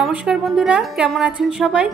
নমস্কার বন্ধুরা, কেমন আছেন সবাই?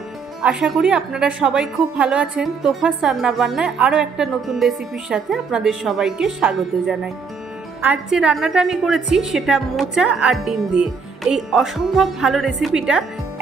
আশা করি আপনারা সবাই খুব ভালো আছেন। তোফাস রান্না বান্নায় আরও একটা নতুন রেসিপির সাথে আপনাদের সবাইকে স্বাগত জানাই। আজ যে রান্নাটা আমি করেছি, সেটা মোচা আর ডিম দিয়ে। এই অসম্ভব ভালো রেসিপিটা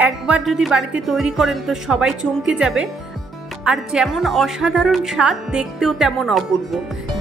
একবার যদি বাড়িতে তৈরি করেন তো সবাই চমকে যাবে। আর যেমন অসাধারণ স্বাদ, দেখতেও তেমন অপূর্ব।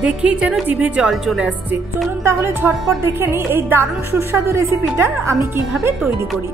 দেখেই যেন জিভে জল চলে আসছে। চলুন তাহলে ঝটপট দেখে নিই এই দারুণ সুস্বাদু রেসিপিটা আমি কীভাবে তৈরি করি।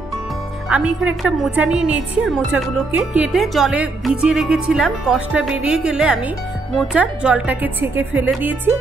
আমি এখানে একটা মোচা নিয়ে নিয়েছি, আর মোচাগুলোকে কেটে জলে ভিজিয়ে রেখেছিলাম। কষ্টটা বেরিয়ে গেলে আমি মোচার জলটাকে ছেঁকে ফেলে দিয়েছি,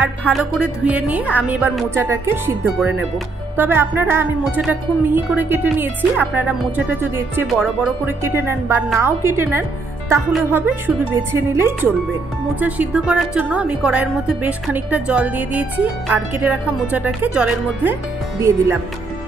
আর ভালো করে ধুয়ে নিয়ে আমি এবার মোচাটাকে সিদ্ধ করে নেব। তবে আপনারা, আমি মোচাটা খুব মিহি করে কেটে নিয়েছি। আপনারা মোচাটা যদি এর চেয়ে বড় বড় করে কেটে নেন বা নাও কেটে নেন, তাহলে হবে শুধু বেছে নিলেই চলবে। মোচা সিদ্ধ করার জন্য আমি কড়াইয়ের মধ্যে বেশ খানিকটা জল দিয়ে দিয়েছি, আর কেটে রাখা মোচাটাকে জলের মধ্যে দিয়ে দিলাম।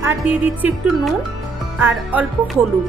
আর দিয়ে দিচ্ছি একটু নুন আর অল্প হলুদ।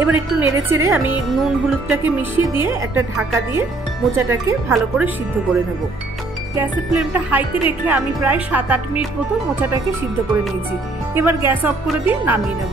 এবার একটু নেড়ে চেড়ে আমি নুন হলুদটাকে মিশিয়ে দিয়ে একটা ঢাকা দিয়ে মোচাটাকে ভালো করে সিদ্ধ করে নেব। গ্যাসের ফ্লেমটা হাইতে রেখে আমি প্রায় সাত আট মিনিট মতো মোচাটাকে সিদ্ধ করে নিয়েছি। এবার গ্যাস অফ করে দিয়ে নামিয়ে নেব।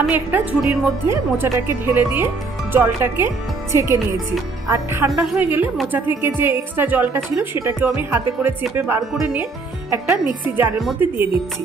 আমি একটা ঝুড়ির মধ্যে মোচাটাকে ঢেলে দিয়ে জলটাকে ছেঁকে নিয়েছি। আর ঠান্ডা হয়ে গেলে মোচা থেকে যে এক্সট্রা জলটা ছিল সেটাকেও আমি হাতে করে চেপে বার করে নিয়ে একটা মিক্সি জারের মধ্যে দিয়ে দিচ্ছি।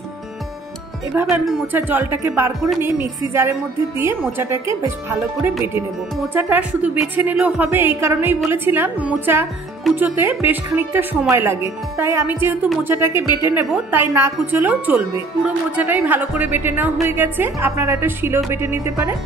এভাবে আমি মোচার জলটাকে বার করে নিয়ে মিক্সি জারের মধ্যে দিয়ে মোচাটাকে বেশ ভালো করে বেটে নেব। মোচাটা শুধু বেছে নিলেও হবে, এই কারণেই বলেছিলাম মোচা কুচোতে বেশ খানিকটা সময় লাগে। তাই আমি যেহেতু মোচাটাকে বেটে নেব, তাই না কুচোলেও চলবে। পুরো মোচাটাই ভালো করে বেটে নেওয়া হয়ে গেছে। আপনারা একটা শিলেও বেটে নিতে পারেন।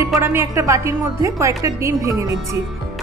এরপর আমি একটা বাটির মধ্যে কয়েকটা ডিম ভেঙে নিচ্ছি।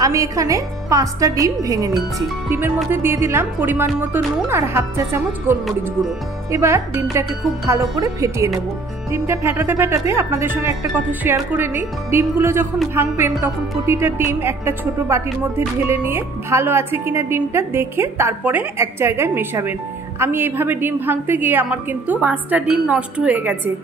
আমি এখানে পাঁচটা ডিম ভেঙে নিচ্ছি। ডিমের মধ্যে দিয়ে দিলাম পরিমাণ মতো নুন আর হাফ চা চামচ গোলমরিচ গুঁড়ো। এবার ডিমটাকে খুব ভালো করে ফেটিয়ে নেব। ডিমটা ফেটাতে ফেটাতে আপনাদের সঙ্গে একটা কথা শেয়ার করে নিই। ডিমগুলো যখন ভাঙবেন, তখন প্রতিটা ডিম একটা ছোট বাটির মধ্যে ঢেলে নিয়ে ভালো আছে কিনা ডিমটা দেখে তারপরে এক জায়গায় মেশাবেন। আমি এইভাবে ডিম ভাঙতে গিয়ে আমার কিন্তু পাঁচটা ডিম নষ্ট হয়ে গেছে।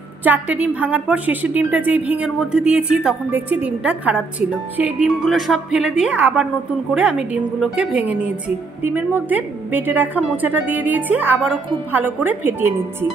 চারটে ডিম ভাঙার পর শেষের ডিমটা যেই ভেঙের মধ্যে দিয়েছি, তখন দেখছি ডিমটা খারাপ ছিল। সেই ডিমগুলো সব ফেলে দিয়ে আবার নতুন করে আমি ডিমগুলোকে ভেঙে নিয়েছি। ডিমের মধ্যে বেটে রাখা মোচাটা দিয়ে দিয়েছি, আবারও খুব ভালো করে ফেটিয়ে নিচ্ছি।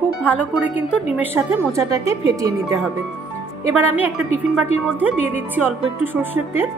খুব ভালো করে কিন্তু ডিমের সাথে মোচাটাকে ফেটিয়ে নিতে হবে। এবার আমি একটা টিফিন বাটির মধ্যে দিয়ে দিচ্ছি অল্প একটু সর্ষের তেল,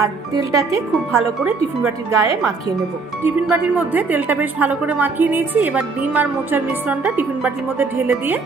আর তেলটাকে খুব ভালো করে টিফিন বাটির গায়ে মাখিয়ে নেব। টিফিন বাটির মধ্যে তেলটা বেশ ভালো করে মাখিয়ে নিয়েছি। এবার ডিম আর মোচার মিশ্রণটা টিফিন বাটির মধ্যে ঢেলে দিয়ে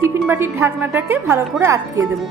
টিফিন বাটির ঢাকনাটাকে ভালো করে আটকিয়ে দেবো।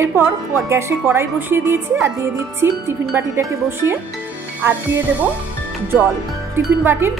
এরপর গ্যাসে কড়াই বসিয়ে দিয়েছি আর দিয়ে দিচ্ছি টিফিন বাটিটাকে বসিয়ে আর দিয়ে দেব জল। টিফিন বাটির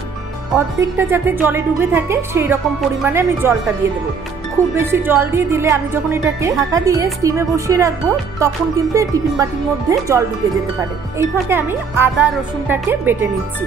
অর্ধেকটা যাতে জলে ডুবে থাকে সেই রকম পরিমাণে আমি জলটা দিয়ে দেবো। খুব বেশি জল দিয়ে দিলে আমি যখন এটাকে ঢাকা দিয়ে স্টিমে বসিয়ে রাখব, তখন কিন্তু এই টিফিন বাটির মধ্যে জল ঢুকে যেতে পারে। এই ফাঁকে আমি আদা রসুনটাকে বেটে নিচ্ছি।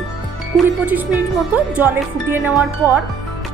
কুড়ি পঁচিশ মিনিট মতো জলে ফুটিয়ে নেওয়ার পর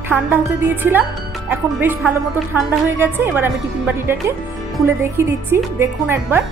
ঠান্ডা হতে দিয়েছিলাম। এখন বেশ ভালো মতো ঠান্ডা হয়ে গেছে। এবার আমি টিফিন বাটিটাকে খুলে দেখিয়ে দিচ্ছি। দেখুন একবার,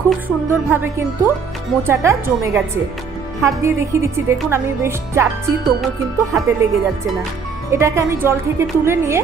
খুব সুন্দরভাবে কিন্তু মোচাটা জমে গেছে। হাত দিয়ে দেখিয়ে দিচ্ছি, দেখুন আমি বেশ চাপছি, তবুও কিন্তু হাতে লেগে যাচ্ছে না। এটাকে আমি জল থেকে তুলে নিয়ে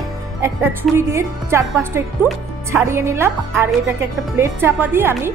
একটা ছুরি দিয়ে চার পাঁচটা একটু ছাড়িয়ে নিলাম আর এটাকে একটা প্লেট চাপা দিয়ে আমি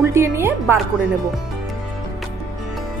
উল্টিয়ে নিয়ে বার করে নেব।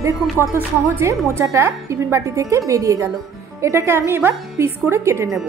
দেখুন কত সহজে মোচাটা টিফিন বাটি থেকে বেরিয়ে গেল। এটাকে আমি এবার পিস করে কেটে নেব।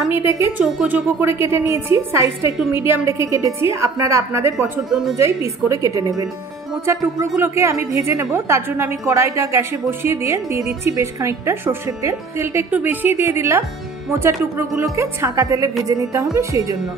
আমি এটাকে চৌকো চৌকো করে কেটে নিয়েছি। সাইজটা একটু মিডিয়াম রেখে কেটেছি। আপনারা আপনাদের পছন্দ অনুযায়ী পিস করে কেটে নেবেন। মোচার টুকরোগুলোকে আমি ভেজে নেব। তার জন্য আমি কড়াইটা গ্যাসে বসিয়ে দিয়ে দিয়ে দিচ্ছি বেশ খানিকটা সর্ষের তেল। তেলটা একটু বেশি দিয়ে দিলাম। মোচার টুকরোগুলোকে ছাঁকা তেলে ভেজে নিতে হবে সেই জন্য।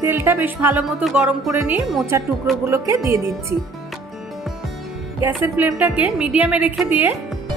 তেলটা বেশ ভালো মতো গরম করে নিয়ে মোচার টুকরোগুলোকে দিয়ে দিচ্ছি। গ্যাসের ফ্লেমটাকে মিডিয়ামে রেখে দিয়ে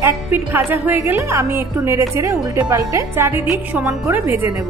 এক পিঠ ভাজা হয়ে গেলে আমি একটু নেড়ে চেড়ে উল্টে পাল্টে চারিদিক সমান করে ভেজে নেব।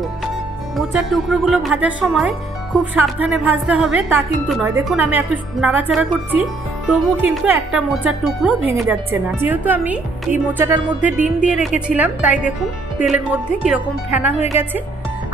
মোচার টুকরোগুলো ভাজার সময় খুব সাবধানে ভাজতে হবে, তা কিন্তু নয়। দেখুন, আমি এত নাড়াচাড়া করছি তবু কিন্তু একটা মোচার টুকরো ভেঙে যাচ্ছে না। যেহেতু আমি এই মোচাটার মধ্যে ডিম দিয়ে রেখেছিলাম, তাই দেখুন তেলের মধ্যে কীরকম ফেনা হয়ে গেছে।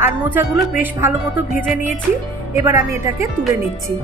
আর মোচাগুলো বেশ ভালো মতো ভেজে নিয়েছি, এবার আমি এটাকে তুলে নিচ্ছি।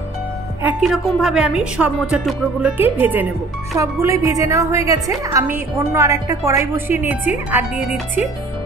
একই রকম ভাবে আমি সব মোচার টুকরোগুলোকেই ভেজে নেব। সবগুলোই ভেজে নেওয়া হয়ে গেছে। আমি অন্য আর একটা কড়াই বসিয়ে নিয়েছি আর দিয়ে দিচ্ছি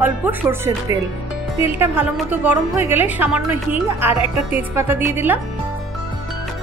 অল্প সর্ষের তেল। তেলটা ভালো মতো গরম হয়ে গেলে সামান্য হিং আর একটা তেজপাতা দিয়ে দিলাম।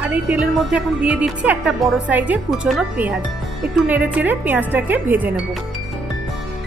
আর এই তেলের মধ্যে এখন দিয়ে দিচ্ছি একটা বড় সাইজের কুচনো পেঁয়াজ। একটু নেড়ে চেড়ে পেঁয়াজটাকে ভেজে নেব।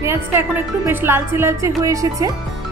পেঁয়াজটা এখন একটু বেশ লালচে লালচে হয়ে এসেছে।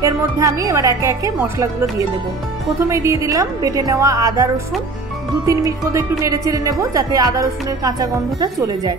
এর মধ্যে আমি এবার একে একে মশলাগুলো দিয়ে দেবো। প্রথমে দিয়ে দিলাম বেটে নেওয়া আদা রসুন। দু তিন মিনিট মতো একটু নেড়ে চেড়ে নেব, যাতে আদা রসুনের কাঁচা গন্ধটা চলে যায়।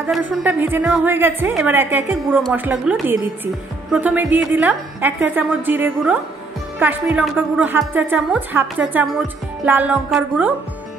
আদা রসুনটা ভেজে নেওয়া হয়ে গেছে, এবার একে একে গুঁড়ো মশলাগুলো দিয়ে দিচ্ছি। প্রথমে দিয়ে দিলাম এক চা চামচ জিরে গুঁড়ো, কাশ্মীর লঙ্কা গুঁড়ো হাফ চা চামচ, হাফ চা চামচ লাল লঙ্কার গুঁড়ো,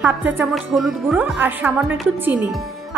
হাফ চা চামচ হলুদ গুঁড়ো, আর সামান্য একটু চিনি।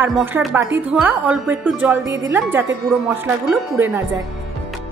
আর মশলার বাটি ধোয়া, অল্প একটু জল দিয়ে দিলাম যাতে গুঁড়ো মশলাগুলো পুড়ে না যায়।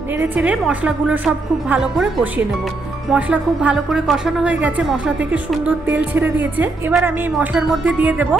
নেড়ে চেড়ে মশলাগুলো সব খুব ভালো করে কষিয়ে নেব। মশলা খুব ভালো করে কষানো হয়ে গেছে, মশলা থেকে সুন্দর তেল ছেড়ে দিয়েছে। এবার আমি এই মশলার মধ্যে দিয়ে দেব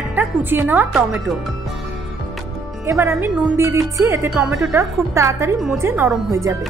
একটা কুচিয়ে নেওয়া টমেটো। এবার আমি নুন দিয়ে দিচ্ছি, এতে টমেটোটা খুব তাড়াতাড়ি মুজে নরম হয়ে যাবে।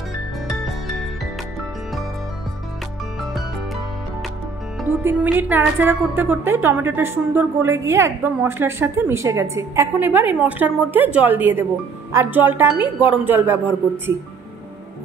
দু তিন মিনিট নাড়াচাড়া করতে করতে টমেটোটা সুন্দর গলে গিয়ে একদম মশলার সাথে মিশে গেছে। এখন এবার এই মশলার মধ্যে জল দিয়ে দেব। আর জলটা আমি গরম জল ব্যবহার করছি।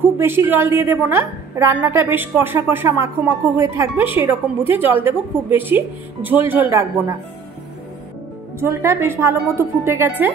খুব বেশি জল দিয়ে দেব না। রান্নাটা বেশ কষা কষা মাখো মাখো হয়ে থাকবে সেই রকম বুঝে জল দেব, খুব বেশি ঝোল ঝোল রাখব না। ঝোলটা বেশ ভালো মতো ফুটে গেছে।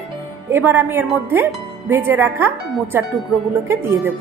এবার আমি এর মধ্যে ভেজে রাখা মোচার টুকরোগুলোকে দিয়ে দেব।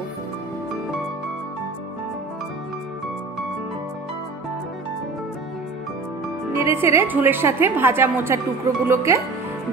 নেড়ে চেড়ে ঝোলের সাথে ভাজা মোচার টুকরোগুলোকে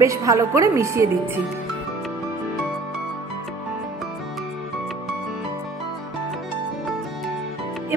বেশ ভালো করে মিশিয়ে দিচ্ছি।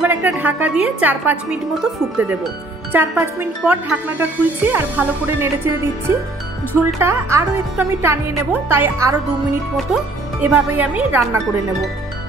এবার একটা ঢাকা দিয়ে চার পাঁচ মিনিট মতো ফুটতে দেব। চার পাঁচ মিনিট পর ঢাকনাটা খুলছি আর ভালো করে নেড়ে চেড়ে দিচ্ছি। ঝোলটা আরও একটু আমি টানিয়ে নেব, তাই আরও দু মিনিট মতো এভাবেই আমি রান্না করে নেব।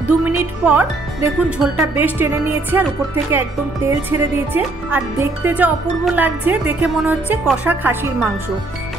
দু মিনিট পর দেখুন ঝোলটা বেশ টেনে নিয়েছে আর উপর থেকে একদম তেল ছেড়ে দিয়েছে। আর দেখতে যা অপূর্ব লাগছে, দেখে মনে হচ্ছে কষা খাসির মাংস।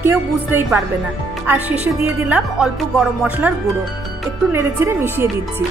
কেউ বুঝতেই পারবে না। আর শেষে দিয়ে দিলাম অল্প গরম মশলার গুঁড়ো। একটু নেড়ে ছেড়ে মিশিয়ে দিচ্ছি।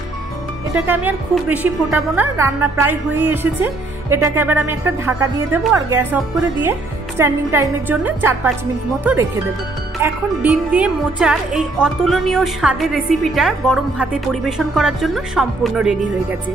এটাকে আমি আর খুব বেশি ফোটাবো না, রান্না প্রায় হয়েই এসেছে। এটাকে এবার আমি একটা ঢাকা দিয়ে দেবো আর গ্যাস অফ করে দিয়ে স্ট্যান্ডিং টাইমের জন্য চার পাঁচ মিনিট মতো রেখে দেবো। এখন ডিম দিয়ে মোচার এই অতুলনীয় স্বাদের রেসিপিটা গরম ভাতে পরিবেশন করার জন্য সম্পূর্ণ রেডি হয়ে গেছে।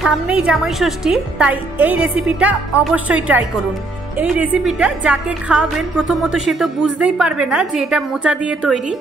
সামনেই জামাই ষষ্ঠী, তাই এই রেসিপিটা অবশ্যই ট্রাই করুন। এই রেসিপিটা যাকে খাওয়াবেন, প্রথমত সে তো বুঝতেই পারবে না যে এটা মোচা দিয়ে তৈরি।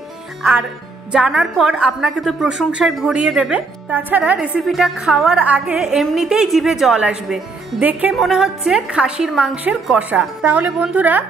আর জানার পর আপনাকে তো প্রশংসায় ভরিয়ে দেবে। তাছাড়া রেসিপিটা খাওয়ার আগে এমনিতেই জিভে জল আসবে। দেখে মনে হচ্ছে খাসির মাংসের কষা। তাহলে বন্ধুরা,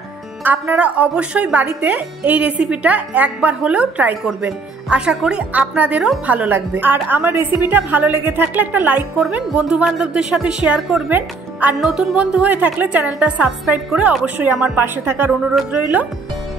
আপনারা অবশ্যই বাড়িতে এই রেসিপিটা একবার হলেও ট্রাই করবেন। আশা করি আপনাদেরও ভালো লাগবে। আর আমার রেসিপিটা ভালো লেগে থাকলে একটা লাইক করবেন বন্ধু বান্ধবদের সাথে শেয়ার করবেন। আর নতুন বন্ধু হয়ে থাকলে চ্যানেলটা সাবস্ক্রাইব করে অবশ্যই আমার পাশে থাকার অনুরোধ রইল।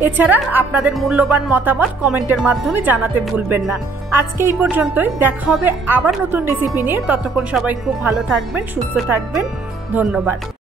এছাড়া আপনাদের মূল্যবান মতামত কমেন্টের মাধ্যমে জানাতে ভুলবেন না। আজকে এই পর্যন্তই। দেখা হবে আবার নতুন রেসিপি নিয়ে। ততক্ষণ সবাই খুব ভালো থাকবেন, সুস্থ থাকবেন। ধন্যবাদ।